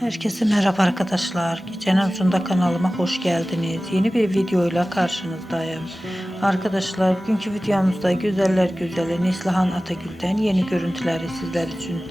Herkese merhaba arkadaşlar. Gecenin Uzunda kanalıma hoş geldiniz. Yeni bir videoyla karşınızdayım. Arkadaşlar bugünkü videomuzda Güzeller Güzeli Neslihan Atagül'den yeni görüntüleri sizler için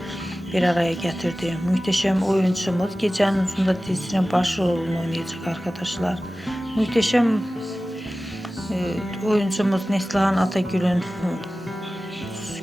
bir araya getirdim. Muhteşem oyuncumuz Gecenin Uzunda dizisinin başrolünü oynayacak arkadaşlar. Muhteşem e, oyuncumuz Neslihan Atagül'ün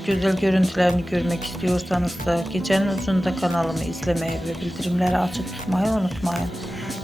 güzel görüntülerini görmek istiyorsanız da gecenin ucunda kanalımı izlemeyi ve bildirimleri açık tutmayı unutmayın.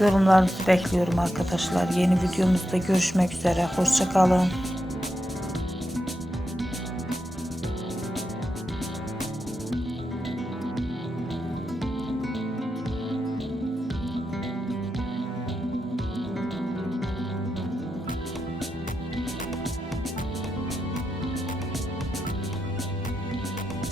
Yorumlarınızı bekliyorum arkadaşlar. Yeni videomuzda görüşmek üzere. Hoşçakalın.